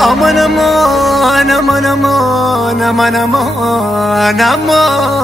أمان أمان أمان أمان أمان أمان أمان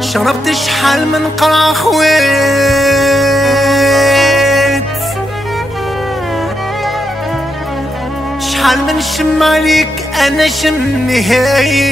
شربت شحال من قرع خويت. شحال من شم عليك أنا شميت.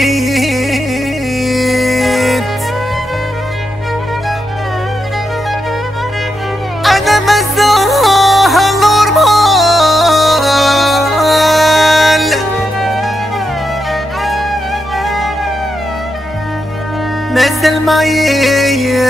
معيت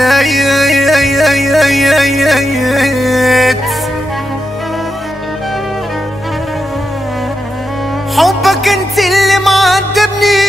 حبك انت اللي معذبني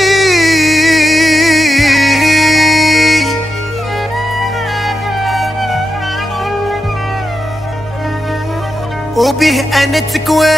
وبه أنا تكويت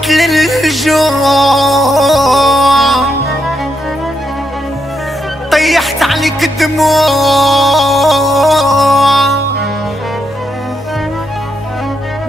صبرت للجوع طيحت عليك الدموع.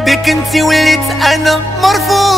بك انتي وليت أنا مرفوع.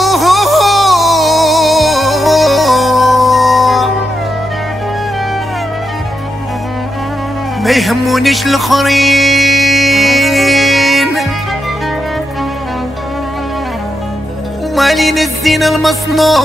ما يهمونيش الاخرين ومالين الزين المصنوع.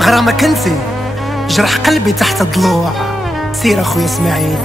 غرامك انتي جرح قلبي تحت الضلوع. سير اخويا إسماعيل.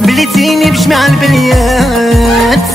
بليتيني بجميع البليات.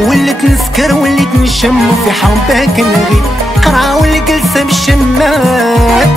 وليت نسكر وليت نشم في حبك نغيب قرعة واللي جلسة بالشمات.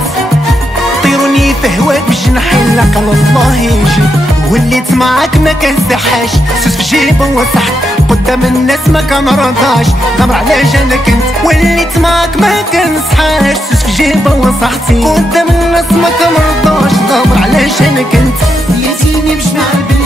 طيروني في هواك بجناحي لقى الله يجي وليت معاك ما كنسحاش سوس في جيبه وسحت قدام الناس ما كان رضاش غمر على جالك انت وليت معاك ما كنسحاش سوس في جيبه وسحتي قدام الناس ما كان رضاش غمر على جالك انت ليتيني بجمع البليات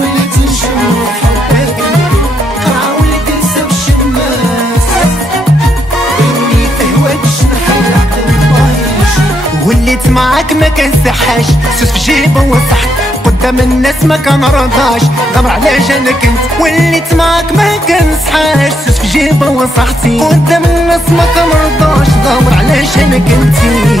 معاك ما كنسحاش سوس في جيبه وسحت قدام الناس ما كان رضاش غمر على جالك انت. وليت معاك ما كنسحاش سوس في جيبه وسحتي قدام الناس ما كان رضاش غمر على جالك انتي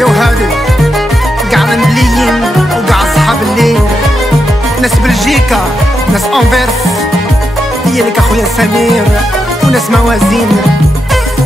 يو هادي قاع مبليين وقاع صحاب الليل. ناس بلجيكا ناس أنفيرس. هي لك أخويا سمير وناس موازين.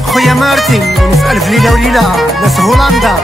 خويا مارتن وناس الف ليلة وليلة ناس هولندا.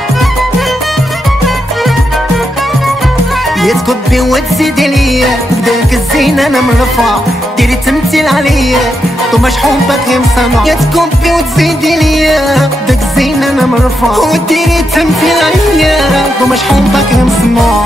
يا تكبي وتزيدي ليا بداك الزين أنا مرفع ديري تمثيل عليا طماش حبك يا مصنع يا تكبي وتزيدي ليا داك الزين أنا مرفع وديري تمثيل عليا طماش حبك يا مصنع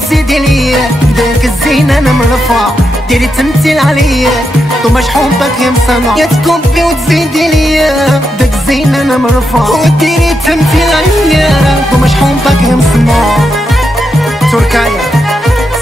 تكبي وتزيدي ليا بداك الزين أنا مرفع ديري تمثيل عليا. طماش حبك يا مصنع يا تكبي وتزيدي ليا داك الزين أنا مرفع وديري تمثيل عليا. طماش حبك يا مصنع تركايا.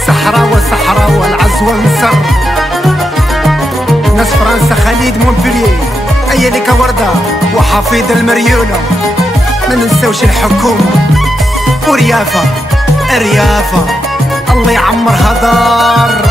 صحراوة صحراوة العزوة مصر ناس فرنسا خليج مونبلييه ايا لك وردة وحفيظ المريولة. ما ننساوش الحكومة. وريافة ريافة. الله يعمرها دار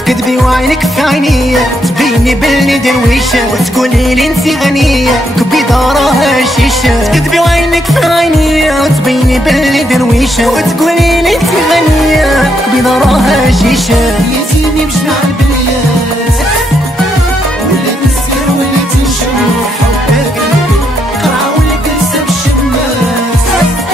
تكذبي وعينك في عيني تبيني باللي درويشة وتقولي لي انتي غنية كبي دارها شيشة تكذبي وعينك في عيني وتبيني باللي درويشة وتقولي لي انتي غنية كبي دارها شيشة ليتيني بجمع البليات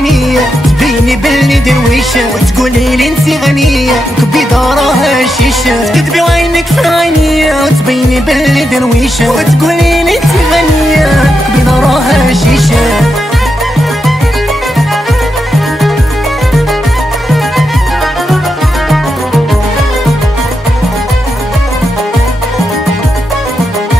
عيني تبيني باللي درويشة وتقولي لي انتي غنية. كبيدة راها شيشة. تكذبي وعينك في عينيا وتبيني باللي درويشة وتقولي لي انتي غنية.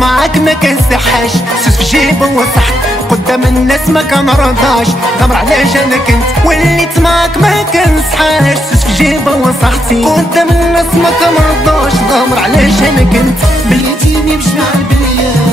معاك ما كنسحاش سوس في جيبه وصحت قدام الناس ما كنرضاش. غمر علاش أنا كنت وليت معاك ما كنسحاش سوس في جيبه وصحتي قدام الناس ما كنرضاش. غمر علاش أنا كنت؟ بليتيني بجمع البليات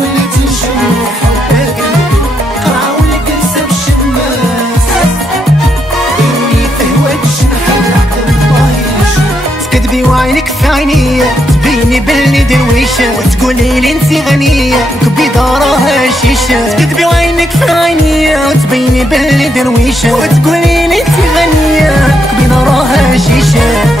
درويشة وتقولي لي انتي غنية. كبيدة راها شيشة تكذبي وعينك في عينيا وتبيني باللي درويشة. وتقولي لي انتي غنية. كبيدة راها شيشة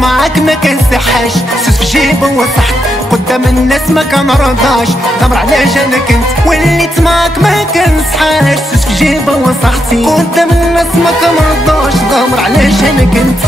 معاك ما كنسحاش سوس في جيبه وصحت. قدام الناس ما كنرضاش. غمر علاش أنا كنت وليت معاك ما كنسحاش سوس في جيبه وصحتي قدام الناس ما كنرضاش. غمر علاش أنا كنت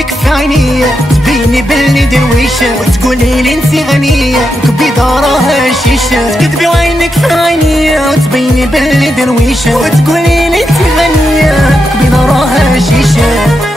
عينك في عينيا تبيني باللي درويشة. وتقولي لي انتي غنية. كبيضه راها شيشة تكذبي وعينك في عينيا وتبيني باللي درويشة. وتقولي لي انتي غنية. كبيضه راها شيشة